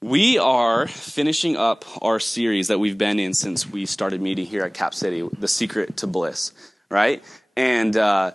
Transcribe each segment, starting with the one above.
We are finishing up our series that we've been in since we started meeting here at Cap City, The Secret to Bliss, right? And uh,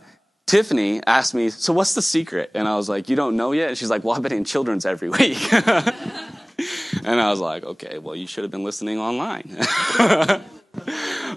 Tiffany asked me, So what's the secret? And I was like, You don't know yet? And she's like, Well, I've been in children's every week. and I was like, Okay, well, you should have been listening online.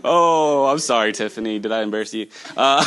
oh, I'm sorry, Tiffany. Did I embarrass you? Uh,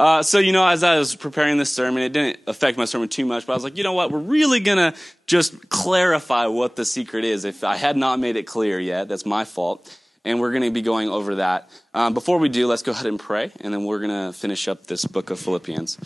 Uh, so, you know, as I was preparing this sermon, it didn't affect my sermon too much, but I was like, you know what? We're really going to just clarify what the secret is. If I had not made it clear yet, that's my fault. And we're going to be going over that. Um, before we do, let's go ahead and pray, and then we're going to finish up this book of Philippians.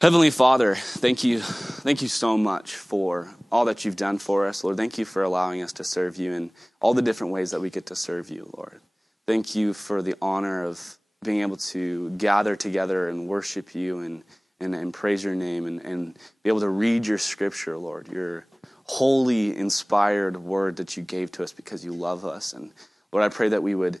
Heavenly Father, thank you, thank you so much for all that you've done for us, Lord. Thank you for allowing us to serve you in all the different ways that we get to serve you, Lord. Thank you for the honor of being able to gather together and worship you and, and, and praise your name and, and be able to read your scripture, Lord, your holy, inspired word that you gave to us because you love us. And Lord, I pray that we would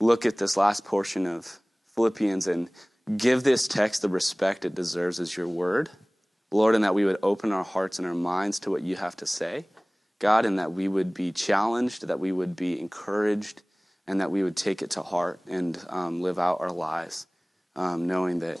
look at this last portion of Philippians and give this text the respect it deserves as your word, Lord, and that we would open our hearts and our minds to what you have to say, God, and that we would be challenged, that we would be encouraged and that we would take it to heart and um, live out our lives um, knowing that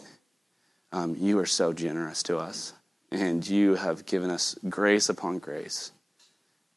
um, you are so generous to us and you have given us grace upon grace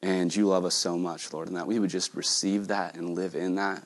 and you love us so much lord and that we would just receive that and live in that.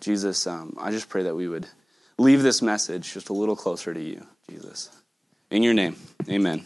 Jesus um, i just pray that we would leave this message just a little closer to you jesus. In your name amen.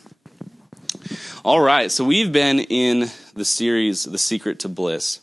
All right so we've been in the series the secret to bliss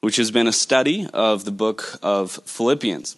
which has been a study of the book of Philippians.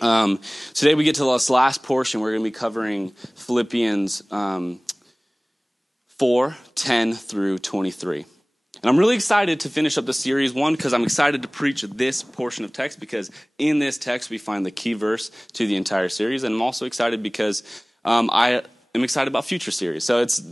Um, today we get to this last portion. We're going to be covering Philippians um, 4 10 through 23. And I'm really excited to finish up the series. One, because I'm excited to preach this portion of text, because in this text we find the key verse to the entire series. And I'm also excited because um, I am excited about future series. So it's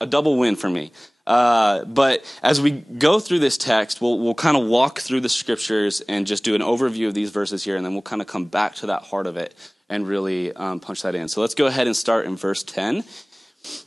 a double win for me. Uh, but as we go through this text, we'll, we'll kind of walk through the scriptures and just do an overview of these verses here, and then we'll kind of come back to that heart of it and really um, punch that in. So let's go ahead and start in verse 10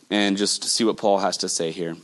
and just see what Paul has to say here.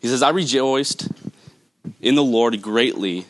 He says, I rejoiced in the Lord greatly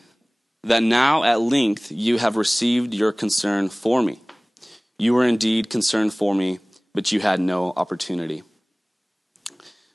that now at length you have received your concern for me. You were indeed concerned for me, but you had no opportunity.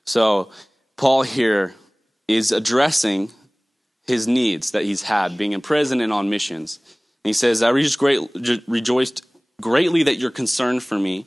So Paul here is addressing his needs that he's had being in prison and on missions. And he says, I rejoiced greatly that you're concerned for me,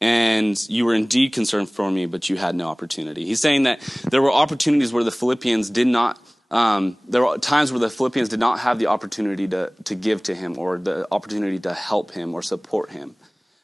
and you were indeed concerned for me, but you had no opportunity. He's saying that there were opportunities where the Philippians did not, um, there were times where the Philippians did not have the opportunity to, to give to him or the opportunity to help him or support him.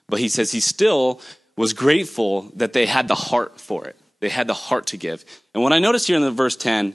But he says he still was grateful that they had the heart for it. They had the heart to give. And what I notice here in the verse 10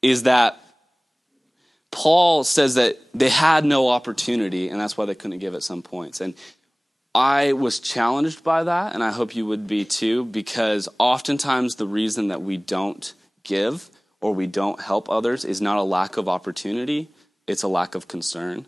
is that Paul says that they had no opportunity, and that's why they couldn't give at some points. And I was challenged by that, and I hope you would be too, because oftentimes the reason that we don't give or we don't help others is not a lack of opportunity, it's a lack of concern.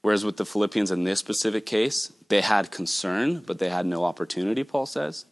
Whereas with the Philippians in this specific case, they had concern, but they had no opportunity, Paul says.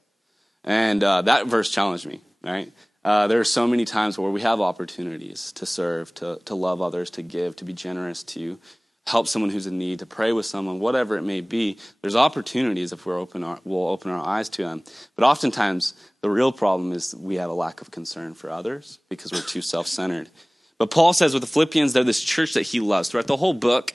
And uh, that verse challenged me, right? Uh, there are so many times where we have opportunities to serve, to, to love others, to give, to be generous, to help someone who's in need, to pray with someone, whatever it may be. There's opportunities if we're open our, we'll open our eyes to them. But oftentimes, the real problem is we have a lack of concern for others because we're too self centered. But Paul says with the Philippians, they're this church that he loves. Throughout the whole book,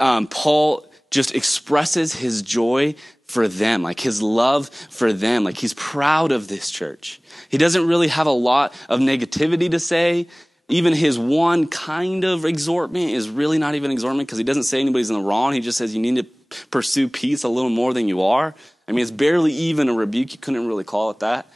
um, Paul just expresses his joy for them, like his love for them. Like he's proud of this church. He doesn't really have a lot of negativity to say. Even his one kind of exhortment is really not even exhortment because he doesn't say anybody's in the wrong. He just says you need to pursue peace a little more than you are. I mean, it's barely even a rebuke. You couldn't really call it that.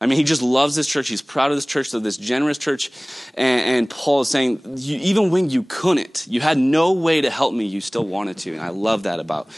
I mean, he just loves this church. He's proud of this church, of this generous church. And, and Paul is saying, even when you couldn't, you had no way to help me, you still wanted to. And I love that about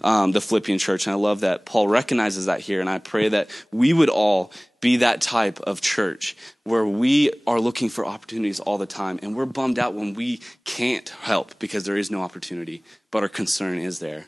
um, the Philippian church. And I love that Paul recognizes that here. And I pray that we would all be that type of church where we are looking for opportunities all the time. And we're bummed out when we can't help because there is no opportunity, but our concern is there.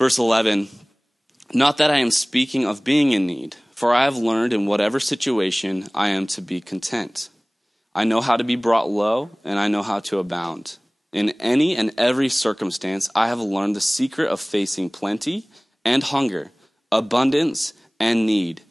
Verse 11 Not that I am speaking of being in need For I have learned in whatever situation I am to be content. I know how to be brought low, and I know how to abound. In any and every circumstance, I have learned the secret of facing plenty and hunger, abundance and need.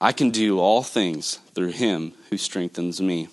I can do all things through him who strengthens me.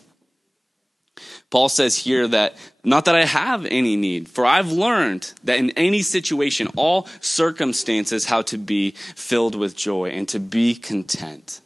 Paul says here that not that I have any need, for I've learned that in any situation, all circumstances, how to be filled with joy and to be content.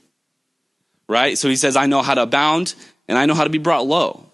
Right? So he says, I know how to abound and I know how to be brought low.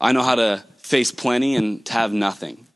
I know how to face plenty and to have nothing.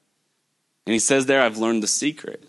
And he says there, I've learned the secret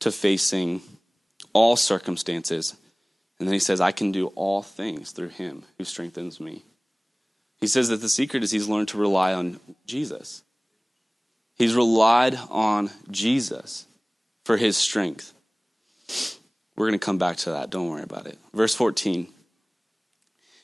to facing all circumstances. And then he says, I can do all things through him who strengthens me. He says that the secret is he's learned to rely on Jesus. He's relied on Jesus for his strength. We're going to come back to that. Don't worry about it. Verse 14.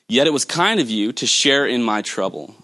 Yet it was kind of you to share in my trouble.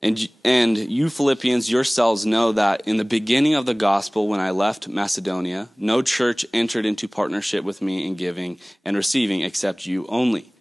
And, and you Philippians yourselves know that in the beginning of the gospel, when I left Macedonia, no church entered into partnership with me in giving and receiving except you only.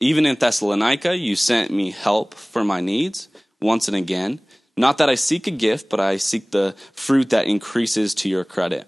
Even in Thessalonica, you sent me help for my needs once and again. Not that I seek a gift, but I seek the fruit that increases to your credit.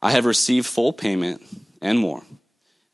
I have received full payment and more,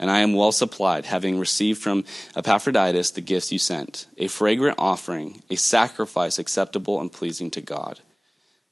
and I am well supplied, having received from Epaphroditus the gifts you sent a fragrant offering, a sacrifice acceptable and pleasing to God.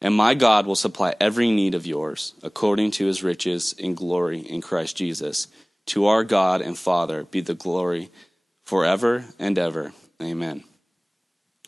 And my God will supply every need of yours according to his riches in glory in Christ Jesus. To our God and Father be the glory forever and ever. Amen.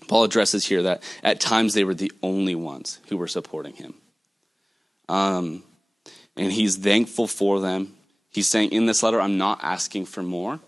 Paul addresses here that at times they were the only ones who were supporting him. Um, and he's thankful for them. He's saying in this letter, I'm not asking for more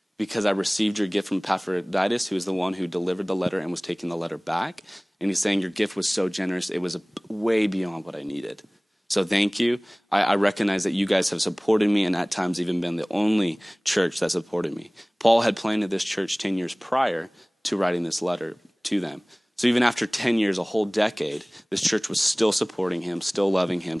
because I received your gift from Epaphroditus, who is the one who delivered the letter and was taking the letter back. And he's saying, Your gift was so generous, it was way beyond what I needed. So thank you. I, I, recognize that you guys have supported me and at times even been the only church that supported me. Paul had planted this church 10 years prior to writing this letter to them. So even after 10 years, a whole decade, this church was still supporting him, still loving him,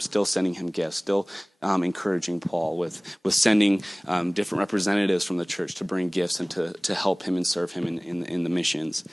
still sending him gifts, still um, encouraging Paul with, with sending um, different representatives from the church to bring gifts and to, to help him and serve him in, in, in the missions.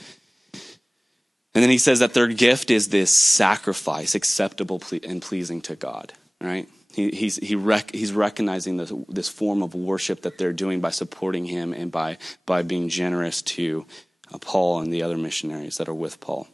And then he says that their gift is this sacrifice, acceptable and pleasing to God, right? He, he's, he rec, he's recognizing this, this form of worship that they're doing by supporting him and by, by being generous to uh, Paul and the other missionaries that are with Paul.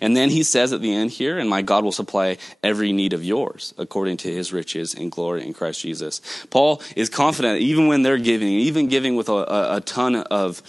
And then he says at the end here, and my God will supply every need of yours according to his riches and glory in Christ Jesus. Paul is confident even when they're giving, even giving with a, a, ton of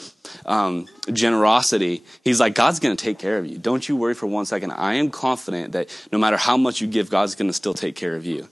um, generosity, he's like, God's going to take care of you. Don't you worry for one second. I am confident that no matter how much you give, God's going to still take care of you.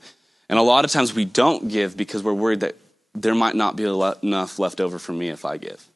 And a lot of times we don't give because we're worried that there might not be enough left over for me if I give.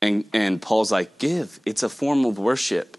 And, and Paul's like, give. It's a form of worship.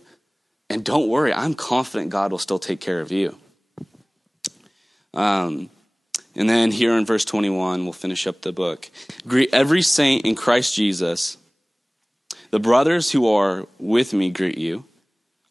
And don't worry, I'm confident God will still take care of you. Um, and then here in verse 21, we'll finish up the book. Greet every saint in Christ Jesus. The brothers who are with me greet you.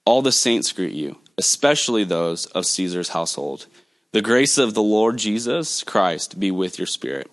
All the saints greet you, especially those of Caesar's household. The grace of the Lord Jesus Christ be with your spirit.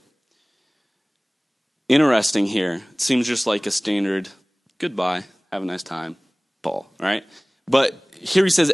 Interesting here. It seems just like a standard goodbye, have a nice time, Paul, right? But here he says,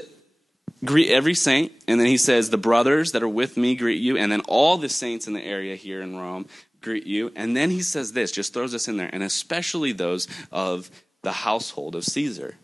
greet every saint. And then he says, the brothers that are with me greet you. And then all the saints in the area here in Rome greet you. And then he says this, just throws us in there, and especially those of the household of Caesar.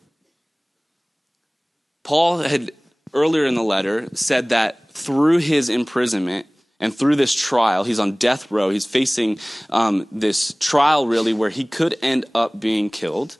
Paul had earlier in the letter said that through his imprisonment and through this trial, he's on death row. He's facing um, this trial, really, where he could end up being killed.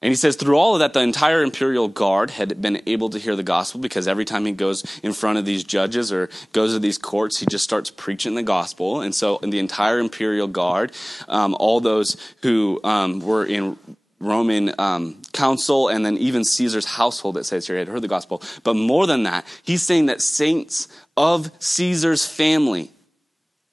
And he says, through all of that, the entire imperial guard had been able to hear the gospel because every time he goes in front of these judges or goes to these courts, he just starts preaching the gospel. And so, in the entire imperial guard, um, all those who um, were in Roman um, council and then even Caesar's household, it says here, had heard the gospel. But more than that, he's saying that saints of Caesar's family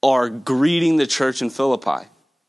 are greeting the church in Philippi,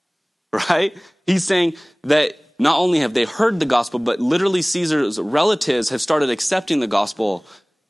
right? He's saying that not only have they heard the gospel, but literally Caesar's relatives have started accepting the gospel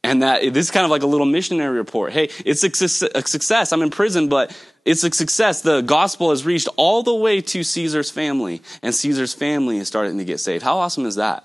And that this is kind of like a little missionary report. Hey, it's a, success. I'm in prison, but it's a success. The gospel has reached all the way to Caesar's family, and Caesar's family is starting to get saved. How awesome is that?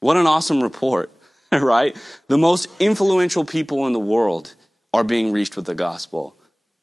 What an awesome report, right? The most influential people in the world are being reached with the gospel.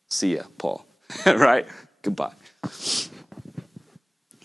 See ya, Paul. right? Goodbye.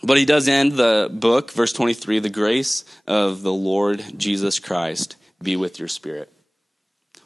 But he does end the book, verse 23 the grace of the Lord Jesus Christ be with your spirit.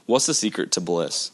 What's the secret to bliss?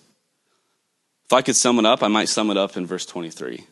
If I could sum it up, I might sum it up in verse 23.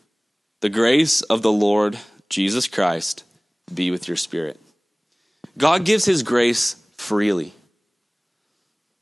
The grace of the Lord Jesus Christ be with your spirit. God gives his grace freely.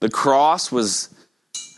The cross was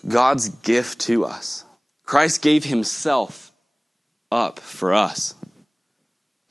God's gift to us. Christ gave himself up for us.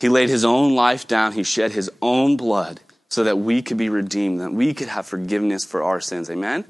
He laid his own life down, he shed his own blood so that we could be redeemed, that we could have forgiveness for our sins. Amen?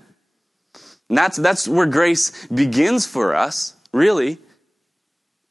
And that's, that's where grace begins for us, really.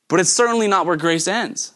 But it's certainly not where grace ends.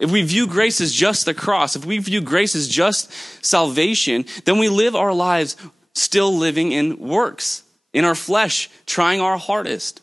If we view grace as just the cross, if we view grace as just salvation, then we live our lives still living in works, in our flesh, trying our hardest.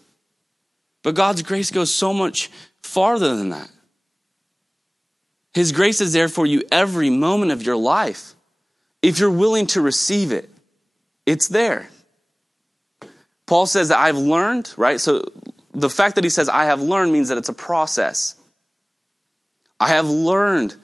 But God's grace goes so much farther than that. His grace is there for you every moment of your life. If you're willing to receive it, it's there. Paul says that I've learned, right? So the fact that he says I have learned means that it's a process. I have learned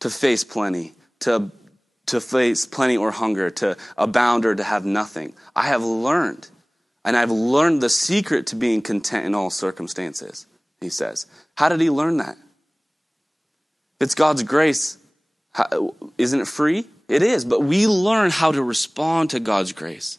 to face plenty, to, to face plenty or hunger, to abound or to have nothing. I have learned. And I've learned the secret to being content in all circumstances, he says. How did he learn that? It's God's grace, isn't it free? It is, but we learn how to respond to God's grace.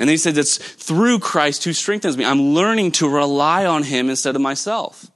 And then he said, It's through Christ who strengthens me. I'm learning to rely on him instead of myself.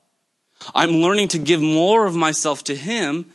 I'm learning to give more of myself to him,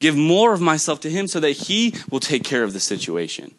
give more of myself to him so that he will take care of the situation.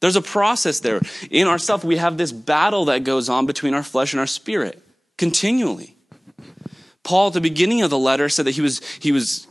There's a process there. In ourself, we have this battle that goes on between our flesh and our spirit continually. Paul, at the beginning of the letter, said that he was, he was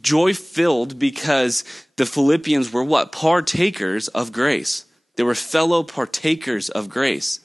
joy filled because the Philippians were what? Partakers of grace. They were fellow partakers of grace.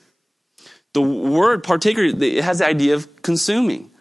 The word partaker it has the idea of consuming.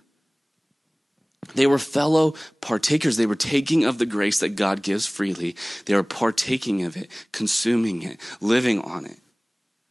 They were fellow partakers. They were taking of the grace that God gives freely. They were partaking of it, consuming it, living on it.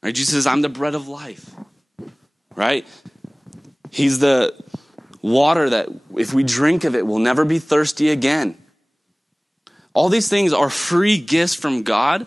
Right? Jesus says, I'm the bread of life. Right? He's the water that if we drink of it, we'll never be thirsty again. All these things are free gifts from God,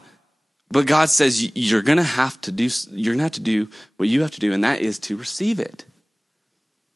but God says you're going to have to do you're going to have to do what you have to do and that is to receive it.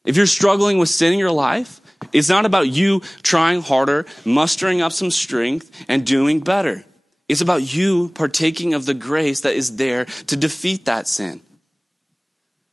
If you're struggling with sin in your life, it's not about you trying harder, mustering up some strength and doing better. It's about you partaking of the grace that is there to defeat that sin.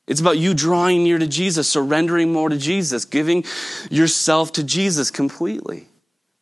It's about you drawing near to Jesus, surrendering more to Jesus, giving yourself to Jesus completely.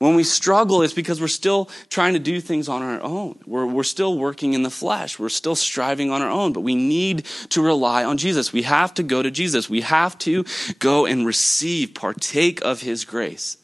When we struggle, it's because we're still trying to do things on our own. We're, we're still working in the flesh. We're still striving on our own, but we need to rely on Jesus. We have to go to Jesus. We have to go and receive, partake of his grace,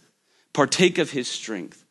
partake of his strength.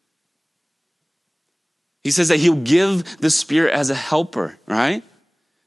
He says that he'll give the Spirit as a helper, right?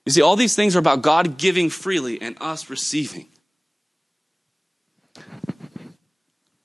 You see, all these things are about God giving freely and us receiving.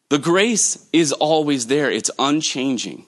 The grace is always there, it's unchanging.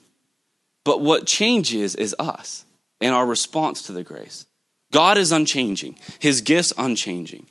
But what changes is us and our response to the grace. God is unchanging, His gifts unchanging.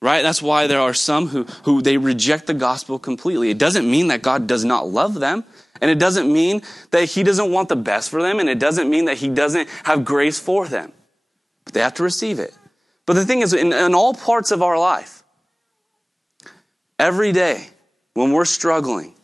Right? That's why there are some who, who they reject the gospel completely. It doesn't mean that God does not love them. And it doesn't mean that He doesn't want the best for them. And it doesn't mean that He doesn't have grace for them. But they have to receive it. But the thing is, in, in all parts of our life, every day when we're struggling,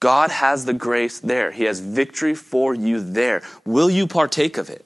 God has the grace there. He has victory for you there. Will you partake of it?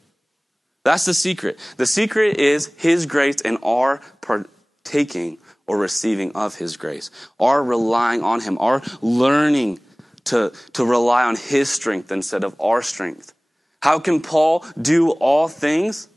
That's the secret. The secret is His grace and our partaking or receiving of His grace, our relying on Him, our learning to, to rely on His strength instead of our strength. How can Paul do all things?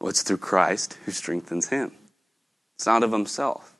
Well, it's through Christ who strengthens him. It's not of himself.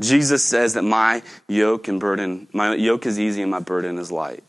Jesus says that my yoke and burden, my yoke is easy and my burden is light.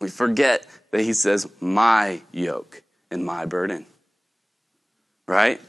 We forget that he says my yoke and my burden. right?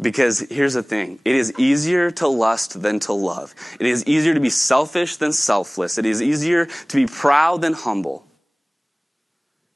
Because here's the thing it is easier to lust than to love. It is easier to be selfish than selfless. It is easier to be proud than humble.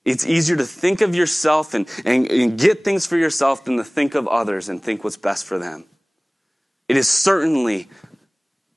It's easier to think of yourself and, and, and, get things for yourself than to think of others and think what's best for them. It is certainly,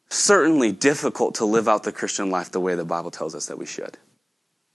certainly difficult to live out the Christian life the way the Bible tells us that we should.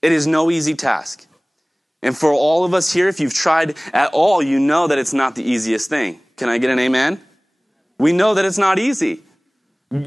It is no easy task. And for all of us here, if you've tried at all, you know that it's not the easiest thing. Can I get an amen? We know that it's not easy.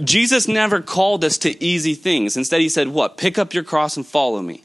Jesus never called us to easy things. Instead, he said, What? Pick up your cross and follow me.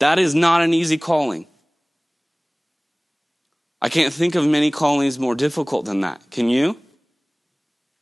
That is not an easy calling. I can't think of many callings more difficult than that. Can you?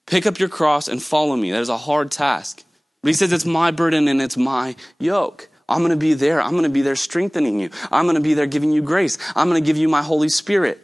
Pick up your cross and follow me. That is a hard task. But he says, It's my burden and it's my yoke. I'm going to be there. I'm going to be there strengthening you. I'm going to be there giving you grace. I'm going to give you my Holy Spirit.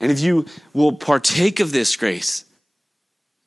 And if you will partake of this grace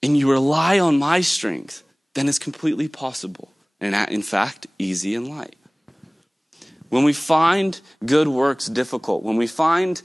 and you rely on my strength, then it's completely possible. And in fact, easy and light. When we find good works difficult, when we find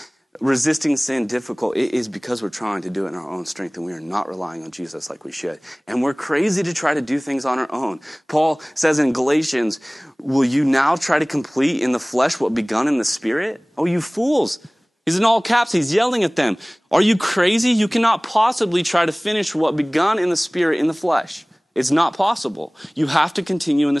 resisting sin difficult, it is because we're trying to do it in our own strength and we are not relying on Jesus like we should. And we're crazy to try to do things on our own. Paul says in Galatians, Will you now try to complete in the flesh what begun in the spirit? Oh, you fools. He's in all caps. He's yelling at them. Are you crazy? You cannot possibly try to finish what begun in the spirit in the flesh. It's not possible. You have to continue in the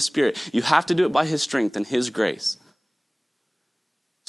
spirit. You have to do it by his strength and his grace.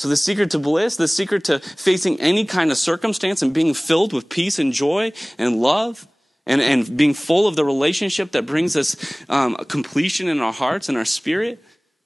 So, the secret to bliss, the secret to facing any kind of circumstance and being filled with peace and joy and love and, and being full of the relationship that brings us um, completion in our hearts and our spirit,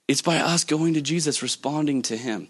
it's by us going to Jesus, responding to Him,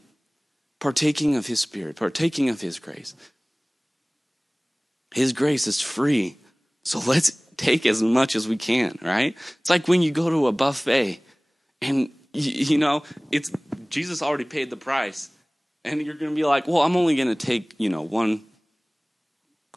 partaking of His Spirit, partaking of His grace. His grace is free. So let's take as much as we can, right? It's like when you go to a buffet and you, know, it's Jesus already paid the price and you're going to be like, well, I'm only going to take, you know, one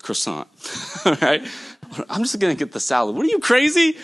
croissant, right? I'm just going to get the salad. What are you crazy?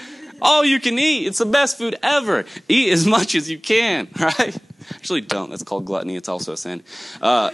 All you can eat. It's the best food ever. Eat as much as you can, right? Actually, don't. That's called gluttony. It's also a sin. Uh,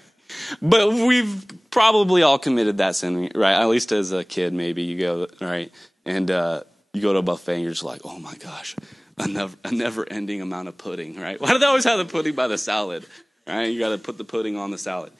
but we've probably all committed that sin, right? At least as a kid, maybe you go, right? And uh, you go to a buffet and you're just like, oh my gosh, a never, a never ending amount of pudding, right? Why do they always have the pudding by the salad, right? You got to put the pudding on the salad.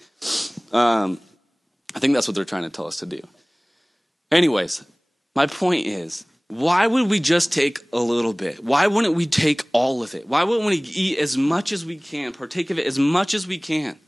Um, I think that's what they're trying to tell us to do. Anyways, my point is, why would we just take a little bit? Why wouldn't we take all of it? Why wouldn't we eat as much as we can, partake of it as much as we can?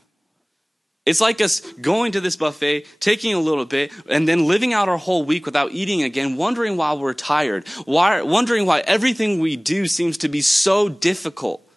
It's like us going to this buffet, taking a little bit, and then living out our whole week without eating again, wondering why we're tired, why, wondering why everything we do seems to be so difficult.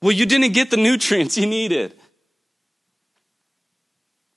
Well, you didn't get the nutrients you needed.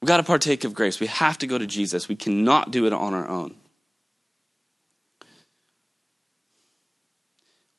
We've got to partake of grace. We have to go to Jesus. We cannot do it on our own.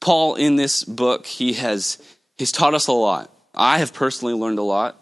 Paul, in this book, he has he's taught us a lot. I have personally learned a lot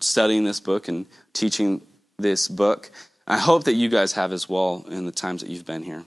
studying this book and teaching this book. I hope that you guys have as well in the times that you've been here.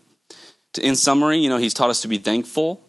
In summary, you know, he's taught us to be thankful,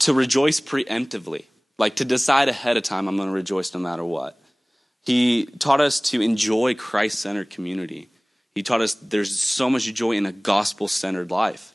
to rejoice preemptively, like to decide ahead of time, I'm going to rejoice no matter what. He taught us to enjoy Christ centered community. He taught us there's so much joy in a gospel centered life.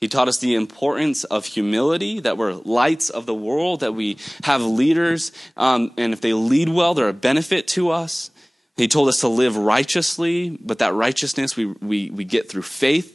He taught us the importance of humility, that we're lights of the world, that we have leaders, um, and if they lead well, they're a benefit to us. He told us to live righteously, but that righteousness we, we, we get through faith.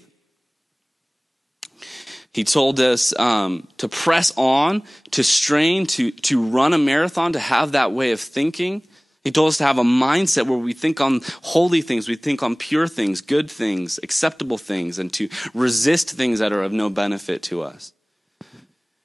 He told us um, to press on, to strain, to, to run a marathon, to have that way of thinking. He told us to have a mindset where we think on holy things, we think on pure things, good things, acceptable things, and to resist things that are of no benefit to us.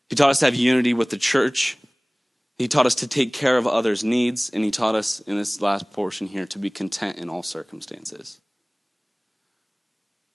He taught us to have unity with the church. He taught us to take care of others' needs, and he taught us in this last portion here to be content in all circumstances.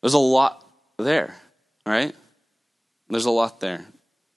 There's a lot there, right? There's a lot there.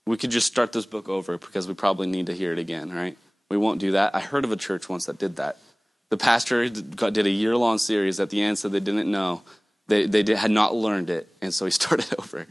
We could just start this book over because we probably need to hear it again, right? We won't do that. I heard of a church once that did that. The pastor did a year long series at the end said they didn't know. They, they did, had not learned it, and so he started over.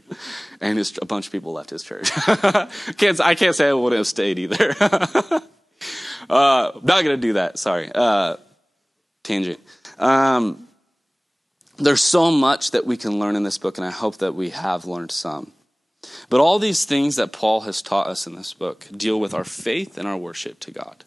And his, a bunch of people left his church. can't, I can't say I wouldn't have stayed either. uh, not going to do that. Sorry. Uh, tangent. Um, there's so much that we can learn in this book, and I hope that we have learned some. But all these things that Paul has taught us in this book deal with our faith and our worship to God.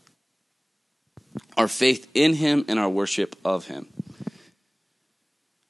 Our faith in Him and our worship of Him.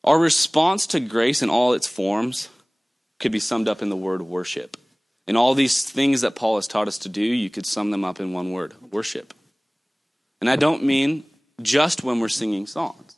Our response to grace in all its forms could be summed up in the word worship. And all these things that Paul has taught us to do, you could sum them up in one word worship. And I don't mean just when we're singing songs.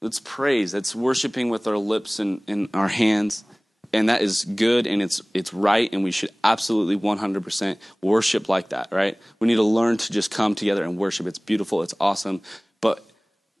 It's praise, it's worshiping with our lips and, and our hands and that is good and it's it's right and we should absolutely 100% worship like that right? We need to learn to just come together and worship. It's beautiful. It's awesome. But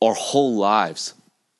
our whole lives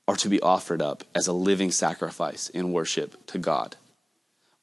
are to be offered up as a living sacrifice in worship to god.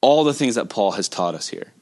All the things that paul has taught us here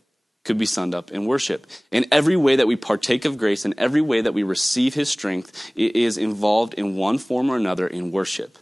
could be summed up in worship. In every way that we partake of grace in every way that we receive his strength it is involved in one form or another in worship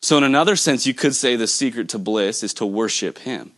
so, in another sense, you could say the secret to bliss is to worship Him.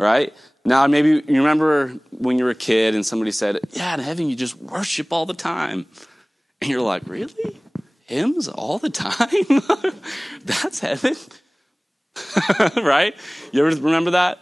Right? Now, maybe you remember when you were a kid and somebody said, Yeah, in heaven you just worship all the time. And you're like, Really? Hymns all the time? That's heaven. right? You ever remember that?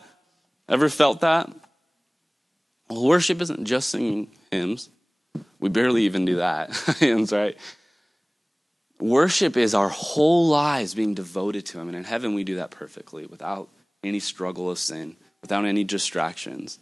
Ever felt that? Well, worship isn't just singing hymns. We barely even do that. hymns, right? Worship is our whole lives being devoted to Him. And in heaven, we do that perfectly without any struggle of sin, without any distractions.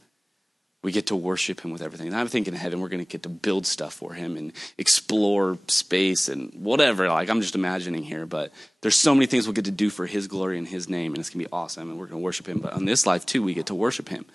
We get to worship Him with everything. And I'm thinking in heaven, we're going to get to build stuff for Him and explore space and whatever. Like, I'm just imagining here. But there's so many things we'll get to do for His glory and His name. And it's going to be awesome. And we're going to worship Him. But on this life, too, we get to worship Him.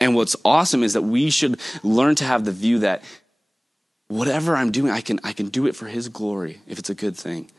And what's awesome is that we should learn to have the view that whatever I'm doing, I can, I can do it for His glory if it's a good thing.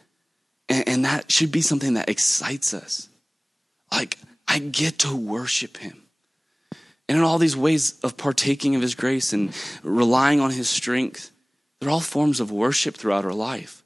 And, and that should be something that excites us. Like, I get to worship Him. And in all these ways of partaking of His grace and relying on His strength, they're all forms of worship throughout our life.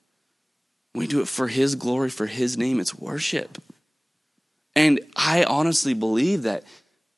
We do it for His glory, for His name. It's worship. And I honestly believe that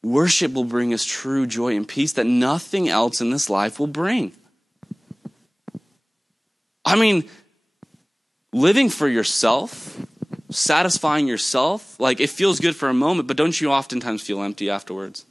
worship will bring us true joy and peace that nothing else in this life will bring. I mean, living for yourself, satisfying yourself, like it feels good for a moment, but don't you oftentimes feel empty afterwards?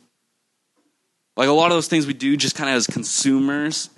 Like a lot of those things we do just kind of as consumers.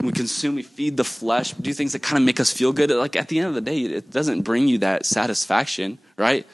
We consume, we feed the flesh, do things that kind of make us feel good. Like at the end of the day, it doesn't bring you that satisfaction, right?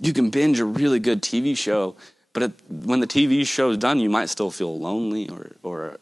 You can binge a really good TV show, but when the TV show is done, you might still feel lonely or, or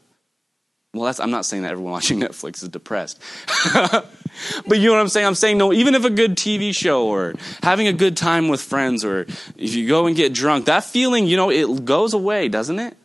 well, that's, I'm not saying that everyone watching Netflix is depressed. but you know what I'm saying? I'm saying, no, even if a good TV show or having a good time with friends or if you go and get drunk, that feeling, you know, it goes away, doesn't it?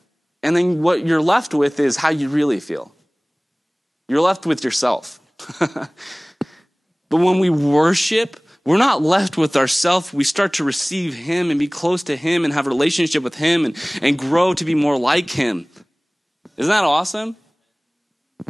And then what you're left with is how you really feel. You're left with yourself. but when we worship, we're not left with ourselves. We start to receive Him and be close to Him and have a relationship with Him and, and grow to be more like Him. Isn't that awesome?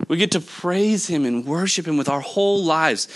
We get to praise him and worship him with our whole lives.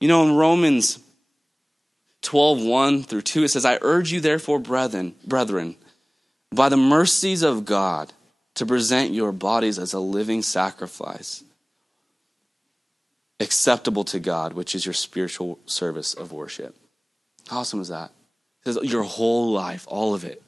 You know, in Romans 12, 1 through 2, it says, I urge you therefore, brethren, brethren, by the mercies of God, to present your bodies as a living sacrifice, acceptable to God, which is your spiritual service of worship. How awesome is that? It says your whole life, all of it,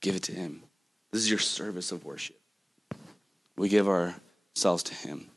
give it to him. This is your service of worship. We give our themselves to Him.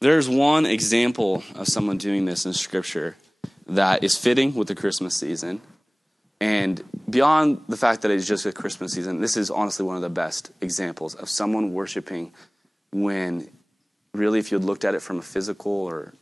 There's one example of someone doing this in Scripture that is fitting with the Christmas season. And beyond the fact that it's just a Christmas season, this is honestly one of the best examples of someone worshiping when really, if you had looked at it from a physical or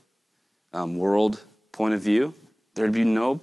um, world point of view, there'd be no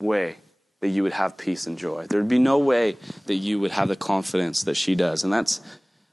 way that you would have peace and joy. There'd be no way that you would have the confidence that she does. And that's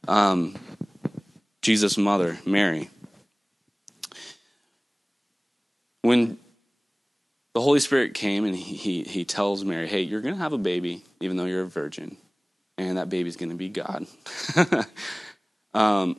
um, Jesus' mother, Mary. When the Holy Spirit came and he, he, tells Mary, hey, you're going to have a baby, even though you're a virgin, and that baby's going to be God. um,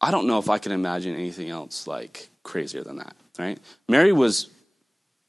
I don't know if I can imagine anything else like crazier than that, right? Mary was,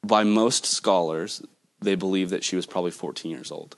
by most scholars, they believe that she was probably 14 years old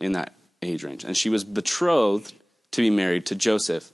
in that age range. And she was betrothed to be married to Joseph,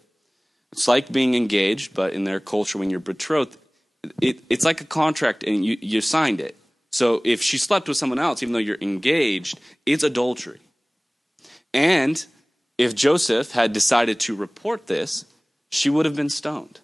It's like being engaged, but in their culture, when you're betrothed, it, it's like a contract and you, you signed it. So if she slept with someone else, even though you're engaged, it's adultery. And if Joseph had decided to report this, she would have been stoned.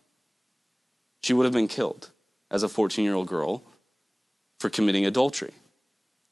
She would have been killed as a 14 year old girl for committing adultery.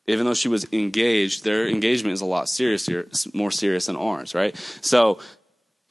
Even though she was engaged, their engagement is a lot seriouser, more serious than ours, right? So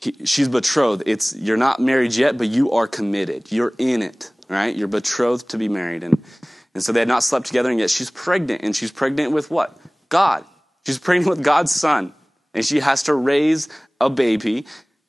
he, she's betrothed. It's you're not married yet, but you are committed. You're in it, right? You're betrothed to be married, and and so they had not slept together, and yet she's pregnant, and she's pregnant with what? God. She's pregnant with God's son, and she has to raise a baby.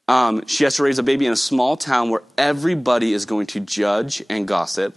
Um, she has to raise a baby in a small town where everybody is going to judge and gossip.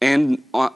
And on,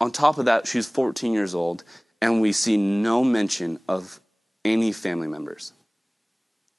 on top of that, she's 14 years old, and we see no mention of any family members.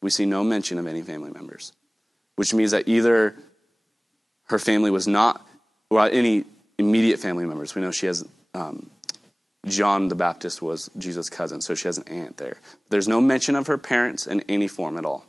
We see no mention of any family members, which means that either her family was not, or any immediate family members. We know she has um, John the Baptist was Jesus' cousin, so she has an aunt there. There's no mention of her parents in any form at all.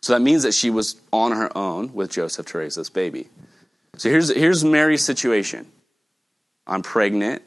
So that means that she was on her own with Joseph to raise this baby. So here's, here's Mary's situation I'm pregnant.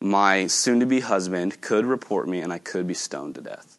My soon to be husband could report me, and I could be stoned to death.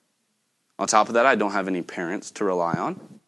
On top of that, I don't have any parents to rely on.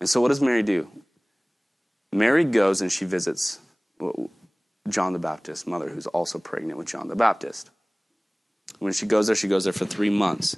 And so, what does Mary do? Mary goes and she visits John the Baptist's mother, who's also pregnant with John the Baptist. When she goes there, she goes there for three months.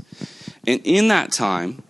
And in that time,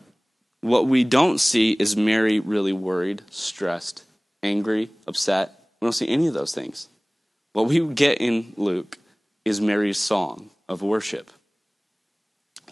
what we don't see is Mary really worried, stressed, angry, upset. We don't see any of those things. What we get in Luke is Mary's song of worship.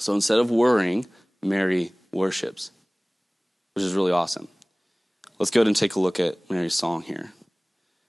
So instead of worrying, Mary worships, which is really awesome. Let's go ahead and take a look at Mary's song here.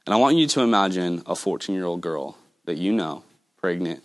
And I want you to imagine a 14 year old girl that you know, pregnant,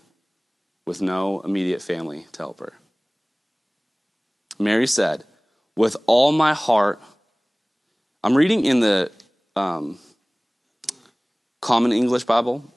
with no immediate family to help her. Mary said, With all my heart, I'm reading in the um, Common English Bible.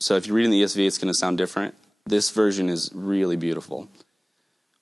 So if you read in the ESV, it's going to sound different. This version is really beautiful.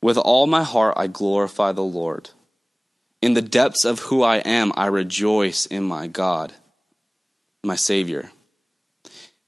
With all my heart, I glorify the Lord. In the depths of who I am, I rejoice in my God, my Savior.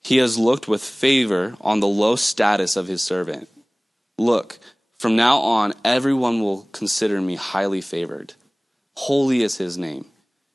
He has looked with favor on the low status of his servant. Look, from now on, everyone will consider me highly favored. Holy is his name.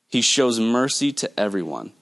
He shows mercy to everyone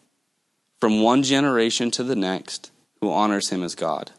from one generation to the next who honors him as God.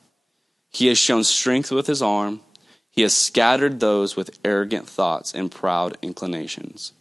He has shown strength with his arm. He has scattered those with arrogant thoughts and proud inclinations.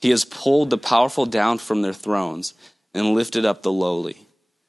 He has pulled the powerful down from their thrones and lifted up the lowly.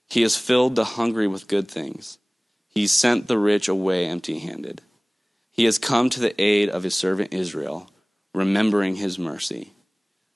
He has filled the hungry with good things. He sent the rich away empty handed. He has come to the aid of his servant Israel, remembering his mercy,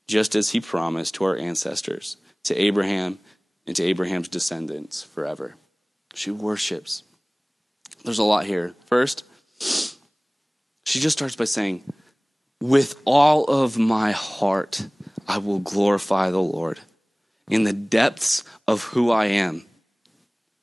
just as he promised to our ancestors, to Abraham and to Abraham's descendants forever. She worships. There's a lot here. First, she just starts by saying, With all of my heart, I will glorify the Lord. In the depths of who I am,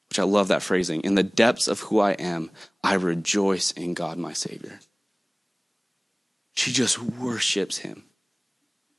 which I love that phrasing, in the depths of who I am, I rejoice in God my Savior. She just worships him.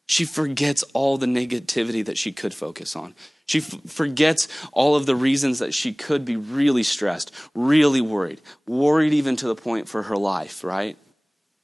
She forgets all the negativity that she could focus on. She f- forgets all of the reasons that she could be really stressed, really worried, worried even to the point for her life, right?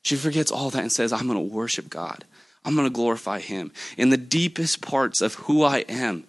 She forgets all that and says, I'm going to worship God. I'm going to glorify Him. In the deepest parts of who I am,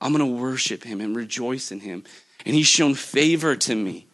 I'm going to worship Him and rejoice in Him. And He's shown favor to me.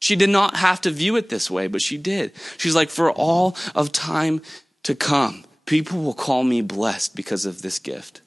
She did not have to view it this way, but she did. She's like, for all of time to come, people will call me blessed because of this gift.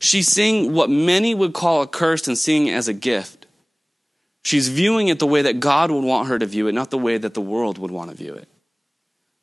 She's seeing what many would call a curse and seeing it as a gift. She's viewing it the way that God would want her to view it, not the way that the world would want to view it.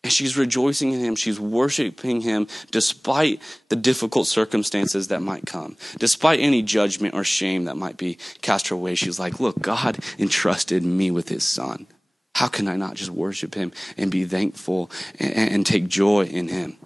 And she's rejoicing in him. She's worshiping him despite the difficult circumstances that might come, despite any judgment or shame that might be cast her way. She's like, Look, God entrusted me with his son. How can I not just worship him and be thankful and, and take joy in him?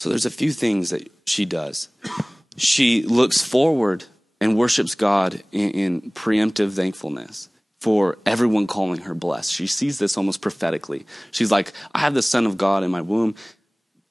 So there's a few things that she does. She looks forward and worships God in, in preemptive thankfulness. for everyone calling her blessed. She sees this almost prophetically. She's like, I have the Son of God in my womb.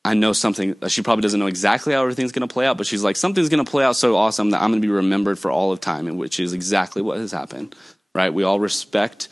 I know something. She probably doesn't know exactly how everything's going to play out, but she's like, something's going to play out so awesome that I'm going to be remembered for all of time, and which is exactly what has happened, right? We all respect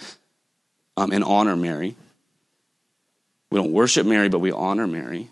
um, and honor Mary. We don't worship Mary, but we honor Mary.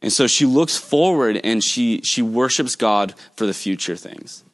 And so she looks forward and she, she worships God for the future things.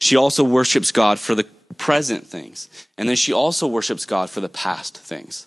She also worships God for the present things. And then she also worships God for the past things.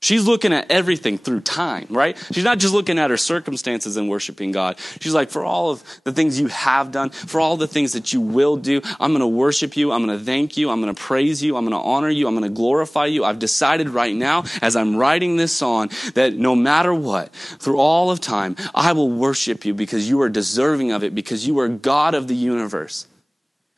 She's looking at everything through time, right? She's not just looking at her circumstances and worshiping God. She's like, for all of the things you have done, for all the things that you will do, I'm going to worship you. I'm going to thank you. I'm going to praise you. I'm going to honor you. I'm going to glorify you. I've decided right now, as I'm writing this song, that no matter what, through all of time, I will worship you because you are deserving of it, because you are God of the universe.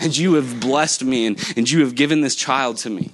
And you have blessed me and, and you have given this child to me.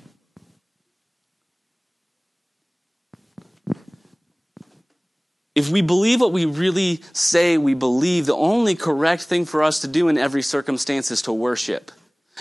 If we believe what we really say we believe, the only correct thing for us to do in every circumstance is to worship.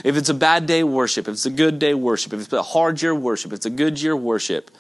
If it's a bad day, worship. If it's a good day, worship. If it's a hard year, worship. If it's a good year, worship.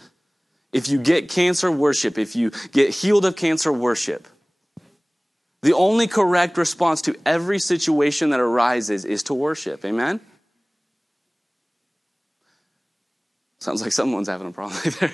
If you get cancer, worship. If you get healed of cancer, worship. The only correct response to every situation that arises is to worship. Amen? Sounds like someone's having a problem there.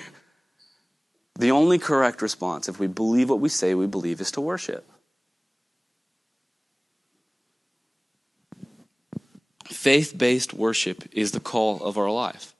The only correct response, if we believe what we say we believe, is to worship. Faith based worship is the call of our life.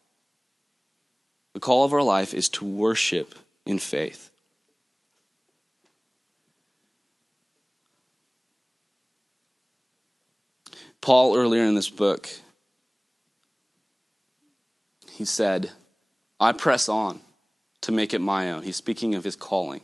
The call of our life is to worship in faith. Paul, earlier in this book, he said, I press on to make it my own. He's speaking of his calling.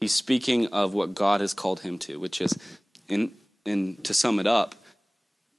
He's speaking of what God has called him to, which is, in, in, to sum it up,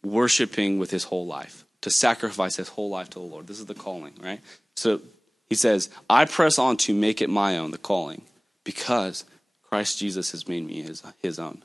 worshiping with his whole life, to sacrifice his whole life to the Lord. This is the calling, right? So he says, I press on to make it my own, the calling, because Christ Jesus has made me his, his own.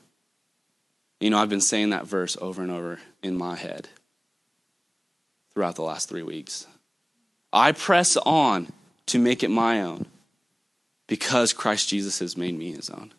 You know, I've been saying that verse over and over in my head throughout the last three weeks. I press on to make it my own because Christ Jesus has made me his own.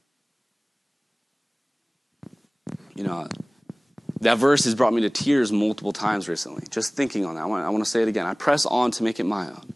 You know, that verse has brought me to tears multiple times recently. Just thinking on that. I want, I want to say it again. I press on to make it my own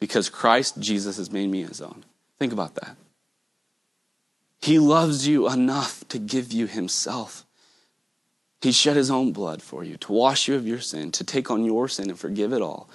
because Christ Jesus has made me his own. Think about that. He loves you enough to give you himself. He shed his own blood for you to wash you of your sin, to take on your sin and forgive it all,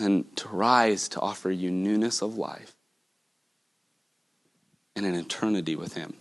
and to rise to offer you newness of life and an eternity with Him.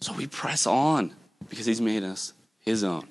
So we press on because He's made us His own.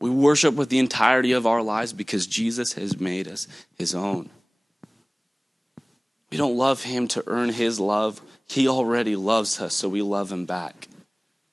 We worship with the entirety of our lives because Jesus has made us His own. We don't love Him to earn His love. He already loves us, so we love Him back.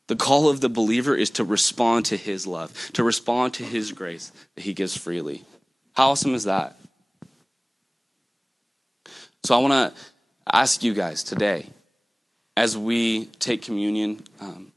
The call of the believer is to respond to His love, to respond to His grace that He gives freely. How awesome is that? So I want to ask you guys today, as we take communion, um,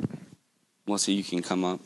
Melissa, you can come up.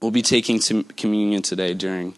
We'll be taking communion today during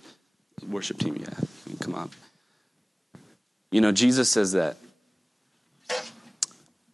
worship team. Yeah, come up. You know, Jesus says that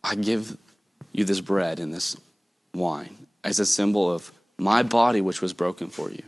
I give you this bread and this wine as a symbol of my body, which was broken for you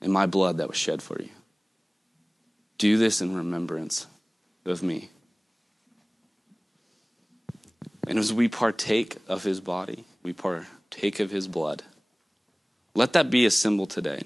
and my blood that was shed for you. Do this in remembrance of me. And as we partake of his body, we partake of his blood. Let that be a symbol today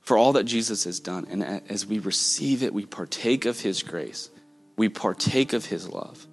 for all that Jesus has done. And as we receive it, we partake of his grace, we partake of his love,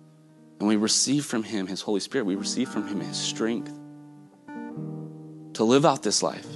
and we receive from him his Holy Spirit. We receive from him his strength to live out this life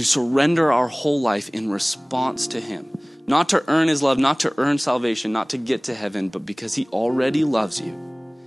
to surrender our whole life in response to Him. Not to earn His love, not to earn salvation, not to get to heaven, but because He already loves you,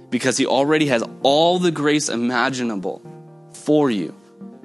because He already has all the grace imaginable for you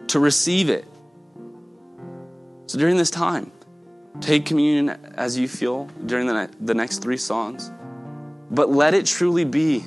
to receive it. So during this time, take communion as you feel during the, the next three songs, but let it truly be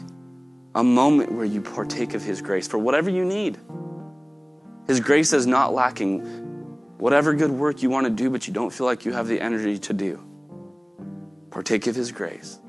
a moment where you partake of His grace for whatever you need. His grace is not lacking Whatever good work you want to do, but you don't feel like you have the energy to do, partake of His grace.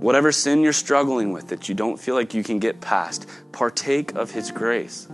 Whatever sin you're struggling with that you don't feel like you can get past, partake of His grace.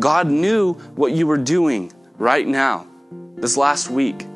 God knew what you were doing right now, this last week,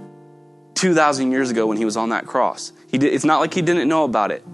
2,000 years ago when He was on that cross. He did, it's not like He didn't know about it.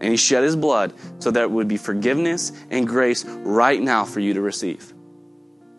And He shed His blood so there would be forgiveness and grace right now for you to receive.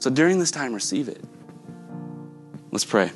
So during this time, receive it. Let's pray.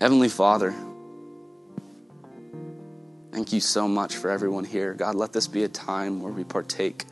Heavenly Father, thank you so much for everyone here. God, let this be a time where we partake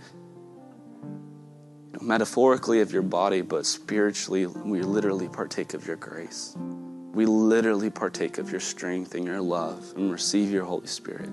you know, metaphorically of your body, but spiritually, we literally partake of your grace. We literally partake of your strength and your love and receive your Holy Spirit.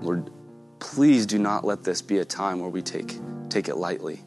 Lord, please do not let this be a time where we take, take it lightly.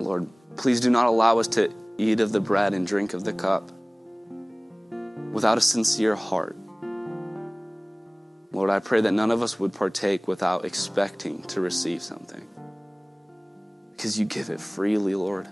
Lord, please do not allow us to eat of the bread and drink of the cup without a sincere heart. Lord, I pray that none of us would partake without expecting to receive something. Because you give it freely, Lord.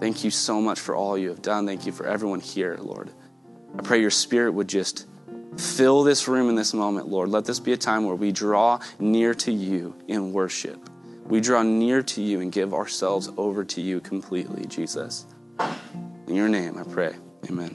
Thank you so much for all you have done. Thank you for everyone here, Lord. I pray your spirit would just fill this room in this moment, Lord. Let this be a time where we draw near to you in worship. We draw near to you and give ourselves over to you completely, Jesus. In your name, I pray. Amen.